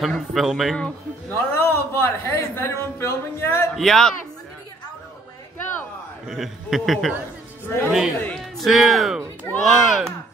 I'm filming. Not at all, but hey, is anyone filming yet? Yep. Go. Three, two, one.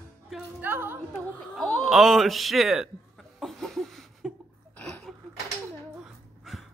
Oh shit.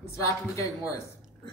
This rapidly getting worse.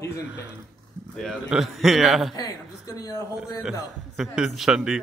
He's in pain. yeah. Pain. I'm just gonna you know, hold it in though. Chundy.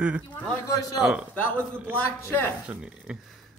Long story short, Oh. that was the black chip.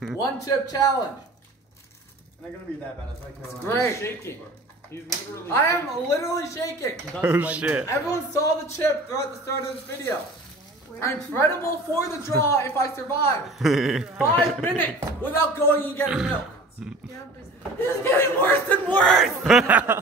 One chip challenge. Not gonna be that bad. It's like uh, Great. shaking. He's literally. I am literally shaking. Oh shit. Everyone saw the chip throughout the start of this video. I'm credible for the draw if I survive. Five minutes without going and getting milk. This is getting worse and worse.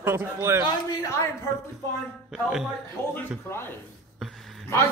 oh, flip. I mean, I am perfectly fine. Held my, holding, crying. my,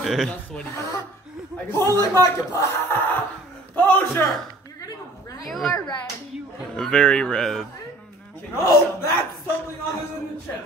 holding my composure. You are red. You are red. You are Very red. No, that's something other than the chip.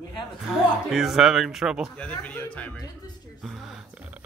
We have a What? He's having trouble. The other video timer.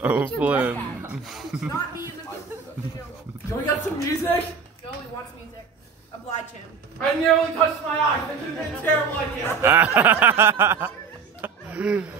Oh, flip. Not me in the video. Can we get some music? No, he wants music. Oblige him. I nearly touched my eye. This has been a terrible idea.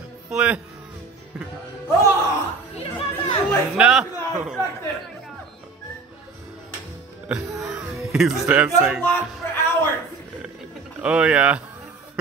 flip. No. He's This is dancing. for hours. Oh yeah.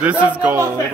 this is gold.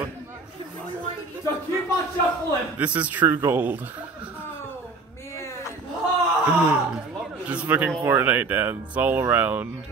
So keep on shuffling. This is true gold. Oh, man. Just fucking Fortnite dance all around.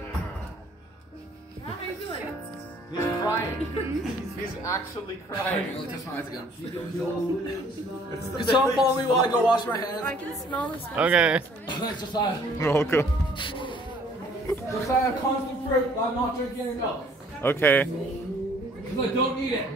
How are you doing? He's crying. He's actually crying. Can someone follow me while I go wash my hands? I can smell this. Okay. Thanks, Josiah. Welcome. Josiah, constant fruit. I'm not drinking any milk. Okay. Because I don't need it.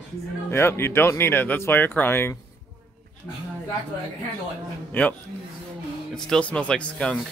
Yep, you don't need it. That's why you're crying. Exactly, I can handle it. Yep. It still smells like skunk.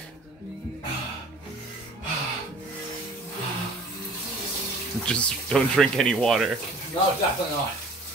Just don't drink any water. No, definitely not.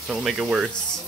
It'll make it worse.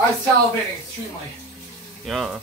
I'm salivating extremely. Yeah.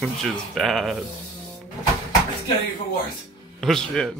Which is bad. It's getting even worse. Oh shit.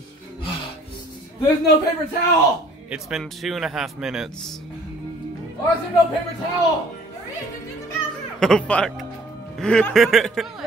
There's no paper towel. It's been two and a half minutes. Why is there no paper towel? There he. It's in the bathroom. Oh fuck.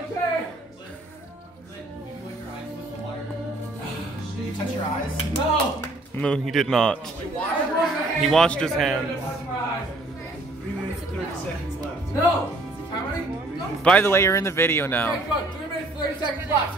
Okay. You touch your eyes? No. no, he did not. He washed his hands. Three minutes and 30 seconds left. No. How many? By the way, you're in the video now. Three minutes, 30 seconds left.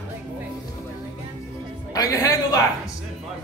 I can handle that. I said five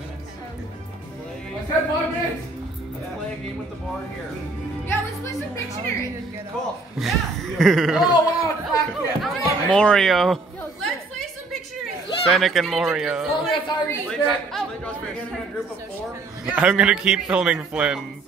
minutes. Let's play a game with the bar here. Yeah, let's play some Pictionary. Cool. Yeah. Oh, wow. It's back again. Oh, I love it. Mario. Let's play some Pictionary. Fennec and Mario. That's how you Play get. Josh- play Josh We're getting in a group of four. I'm gonna keep filming Flynn.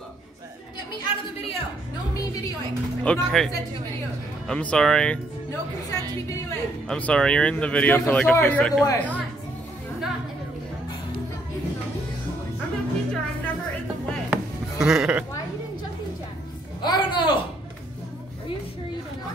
Get me out of the video. No me videoing. I do not Okay. consent to be videoed. I'm sorry. No consent to be videoing. I'm sorry, you're in the video for like a few you're in the way. seconds. I'm not in. I'm a teacher. I'm never in the way. Why you didn't jumping jack? I don't know. Are you sure you didn't?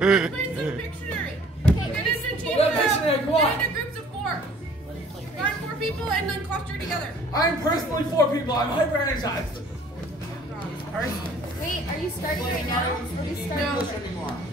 Okay. Starting right now? Are you starting?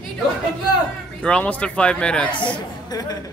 Hey, don't have any remember- You're almost at five minutes.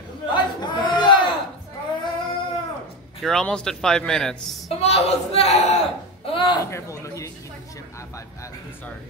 You're almost at five minutes. I'm almost there. Ah. Careful, no, he didn't. He didn't ship at five at the start.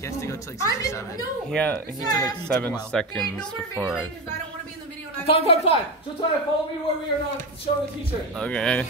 He has to go to like I'm six or seven. No. Yeah, he took like seven seconds before I. videoing because I don't want to be in the video. And I Time, time, time. So try to follow me where we are not showing the teacher. Okay.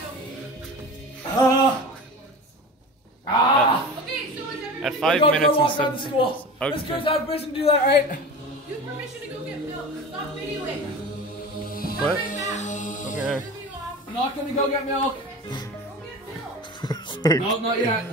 Ah. Ah. Okay, so is everybody At five Go, minutes go and walk around seven the seconds. school. This Okay. girl's have permission to do that, right? You have permission to go get milk. Stop videoing. Come What? right back. Okay. Turn the video off. I'm not gonna go get milk. Go get milk. No, not yet.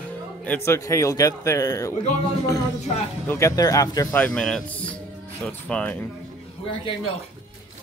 It's okay, you'll get there. We're going on running around the track. You'll get there after five minutes, so it's fine. We aren't getting milk.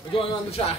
We're going on the track.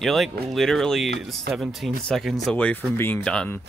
You're like literally 17 seconds away from being done.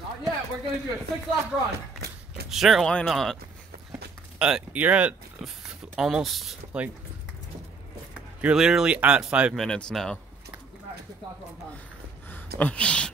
Not yet. We're gonna do a six lap run. Sure, why not? Uh, you're at f- almost like you're literally at five minutes now. Oh, sh-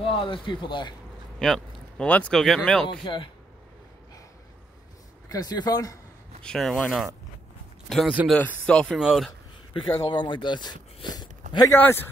Oh, there's people there. yep. Well, let's go get milk. don't. Can I see your phone? Sure, why not? Turn this into selfie mode because I'll run like this. Hey guys,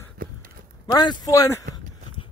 my name's Flynn.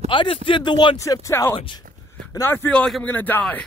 I just did the one chip challenge and I feel like I'm gonna die.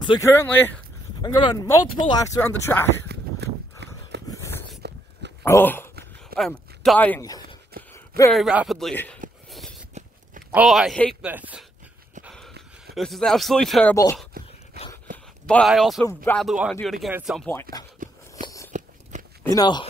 So currently, I'm gonna run multiple laps around the track. Oh, I am dying very rapidly. Oh, I hate this. This is absolutely terrible. But I also badly want to do it again at some point. You know,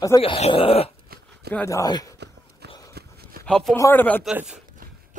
I think I'm gonna die. Helpful part about this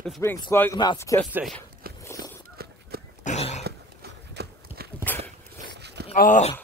is being slightly masochistic. Uh,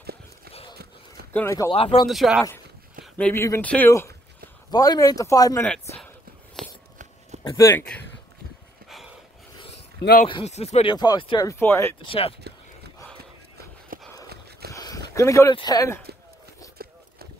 gonna make a lap around the track, maybe even two. I've already made it to five minutes. I think. No, because this video probably started before I hit the chip. Gonna go to 10,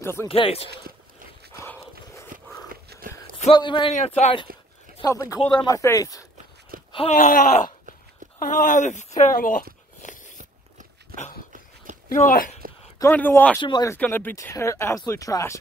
just in case. Slightly raining outside, something cool down my face. Ah, ah, this is terrible. You know what? Going to the washroom like it's gonna be absolute trash.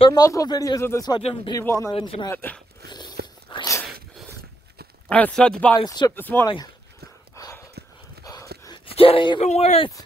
There are multiple videos of this by different people on the internet. I decided to buy this chip this morning. It's getting even worse.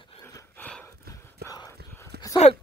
Decided,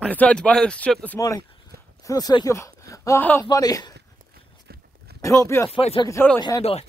I decided to buy this chip this morning for the sake of ah money. It won't be that spicy. I can totally handle it.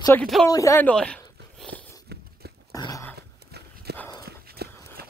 So I can totally handle it.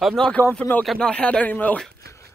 I've not gone for milk. I've not had any milk.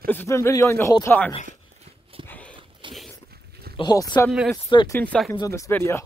Has been videoing the whole time. The whole 7 minutes, 13 seconds of this video.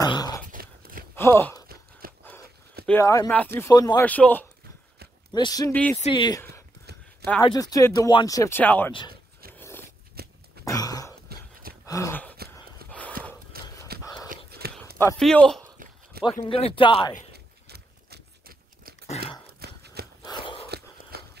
Oh. But yeah, I'm Matthew Flynn Marshall, Mission BC, and I just did the one chip challenge. I feel like I'm gonna die.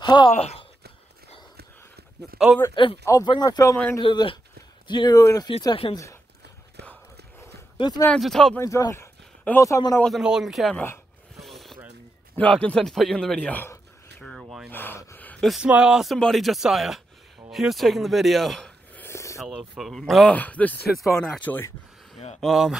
Ah. Over, if I'll bring my filmer into the view in a few seconds. This man just helped me the whole time when I wasn't holding the camera. Friend. No, I consent to put you in the video. Sure, why not? This is my awesome buddy Josiah. He was taking the video. Hello, phone. Oh, this is his phone actually. Yeah. Um,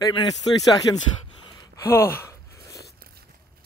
eight minutes, three seconds. Oh.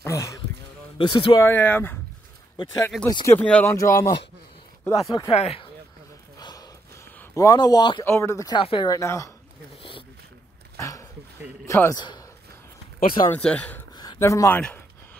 Oh. This is where I am. We're technically skipping out on drama, but that's okay. We're on a walk over to the cafe right now. Cause, what time is it? Never mind.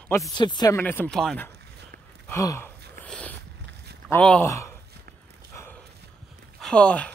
Once it hits 10 minutes, I'm fine. Oh. Oh. oh.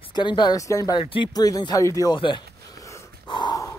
It's getting better, it's getting better. Deep breathing's how you deal with it.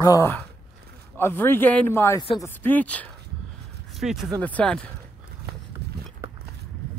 Oh. I've regained my sense of speech. Speech is in the tent.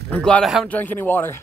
I'm glad I haven't drank any water.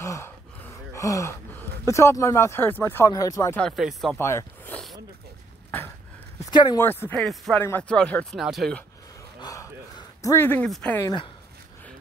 the top of my mouth hurts, my tongue hurts, my entire face is on fire. It's getting worse, the pain is spreading, my throat hurts now too. Breathing is pain.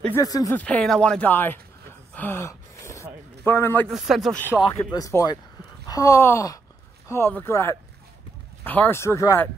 Existence is pain, I want to die. but I'm in like this sense of shock at this point. Oh, oh, regret. Harsh regret.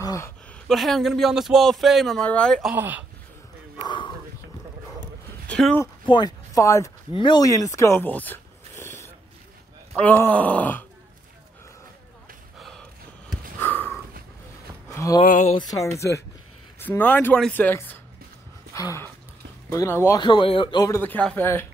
But hey, I'm gonna be on this wall of fame, am I right? Oh. 2.5 million Scovilles. Oh. Oh, what time is it? It's 9.26. We're gonna walk our way over to the cafe.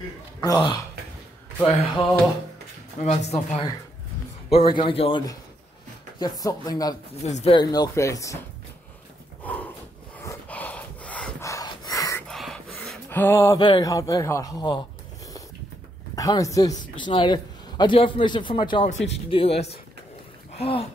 Oh. Right, oh, my mouth's on fire. Where we're gonna go and get something that is very milk based. Oh, ah, very hot, very hot. Oh. Hi, Mrs. Schneider. I do have permission from my drama teacher to do this. Oh,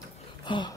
oh.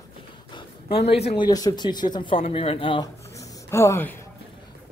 My amazing leadership teacher is in front of me right now. Oh.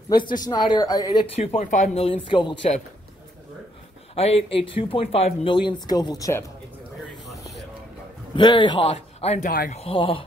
Mr. Schneider, I ate a 2.5 million Scoville chip. I ate a 2.5 million Scoville chip. Very hot. I'm dying. Oh.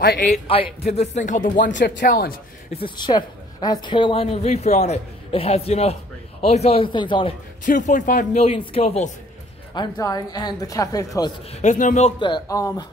I ate, I did this thing called the one chip challenge. It's this chip that has Carolina Reaper on it. It has, you know, all these other things on it. 2.5 million Scovilles. I'm dying and the cafe's closed. There's no milk there. Um,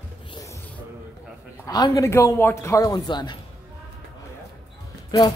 I'm gonna go and watch Carlin's then. Yeah.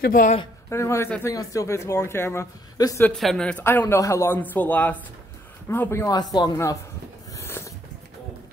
Goodbye. Anyways, I think I'm still visible on camera. This is a 10 minutes. I don't know how long this will last. I'm hoping it lasts long enough.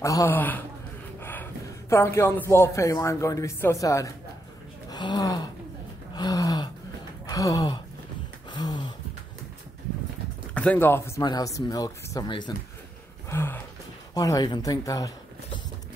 Ah. if I don't get on this wall of fame, I'm going to be so sad. I think the office might have some milk for some reason. Why do I even think that?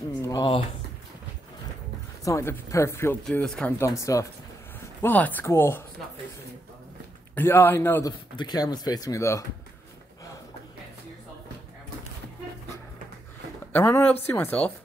Oh. It's not like they're prepared for people to do this kind of dumb stuff. Well, at school. It's not facing you. Yeah, I know. The, the camera's facing me, though. Am I not able to see myself?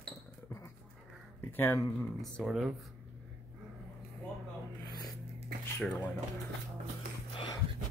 You can sort of. Sure, why not?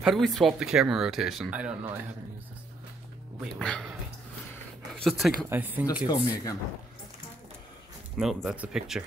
How do we swap the camera rotation? I don't know. I haven't used this. Wait, wait. wait. Just take. I think Just film me again. Nope, that's a picture.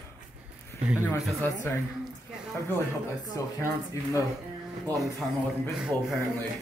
Anyways, as I was saying, I really hope that still counts, even though a lot of the time I wasn't visible, apparently.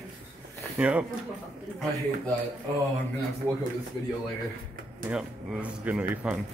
Yep. I hate that. Oh, I'm gonna have to look over this video later. Yep. This is gonna be fun.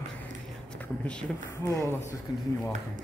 Permission. Oh, let's just continue walking.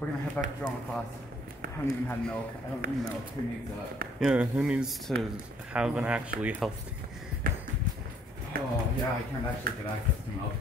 We're gonna head back to drama class. I haven't even had milk. I don't need milk. Who needs that? Yeah, who needs to have an oh. actually healthy? Oh, yeah, I can't actually get access to milk.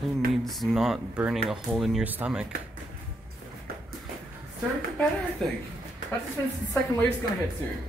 Who needs not burning a hole in your stomach? Starting to get better, I think. That just means the second wave's gonna hit soon.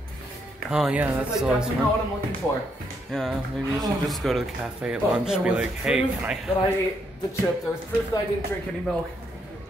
Oh yeah, That's that's like always definitely not what I'm looking for. Yeah, maybe you should just go to the cafe at But lunch, and be like, hey, can I? That I ate the chip. There was proof that I didn't drink any milk.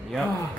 Yep. Ah,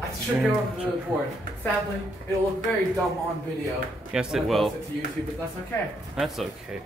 I should go on the board. Sadly, it'll look very dumb on video. Yes, it will. it to YouTube, but that's okay. That's okay.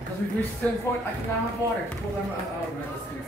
Because we've reached certain point, I can now have water. Well, I'm, oh, thing's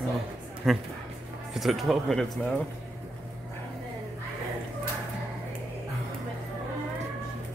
so- It's at 12 minutes now.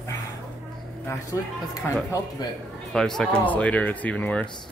Actually, that's kind of helped a bit. Five seconds Oh. later, it's even worse.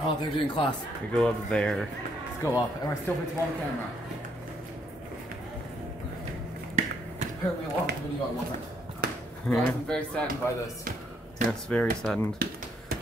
Oh, they're doing class. We go up there. Let's go up. Am I still visible on camera? Apparently, lot video I wasn't. Guys, I'm very saddened by this. Yes, very saddened.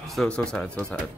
So, so sad, so sad.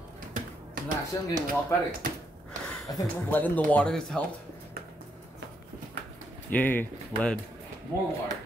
And actually, I'm getting a lot better. I think lead in the water has helped. Yay, lead. More water.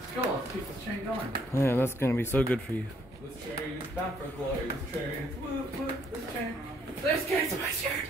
Let's go. Let's keep this chain going. Yeah, that's gonna be so good for you. This train is bound for glory. This train. Woo, woo, this train. This train's my shirt.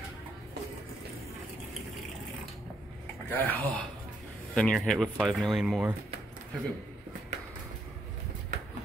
Okay. Oh. Then you're hit with 5 million more. You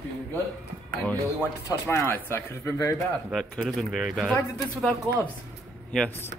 feeling good? I Oh, yeah. nearly went to touch my eyes. That could have been very bad. That could have been very If I did this without gloves. Yes.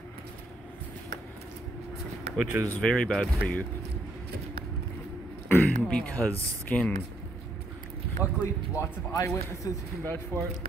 Which is very bad for you. because skin. Luckily, lots of eyewitnesses who can vouch for it.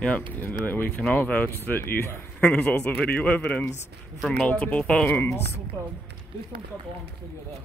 Yep, we can all vouch that you. There's also video evidence from multiple phones. Multiple phones. This one's got the longest video though.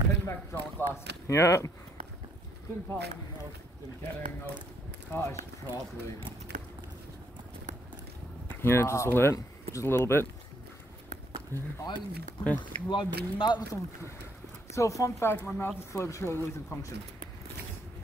Heading back to drama class. Yep. Didn't follow any notes. Didn't get any notes. Oh, I should probably. Yeah, just a little, just a little bit. I'm, my mouth is- so, fun fact my mouth is slowly but losing function.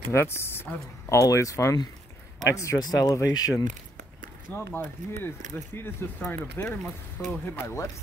That's I've, always fun. Extra salivation. no, my heat is, the heat is just starting to very much so hit my lips.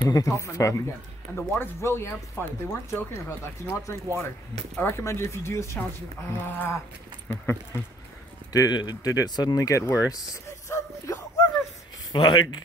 Top my mouth Fun. again. And the water's really amplified it. They weren't joking about that. Do not drink water. I recommend you if you do this challenge. You, ah, Did did it suddenly get worse? it suddenly got worse. Fuck.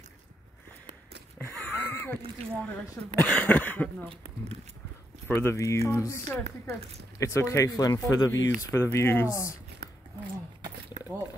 I think I need water. I should have water. No. For the Oh, views. secret, secret. It's For okay, Flynn. For the views. For the views. Well,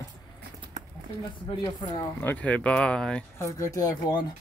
I think that's the video for now. Okay, bye. Have a great day, everyone.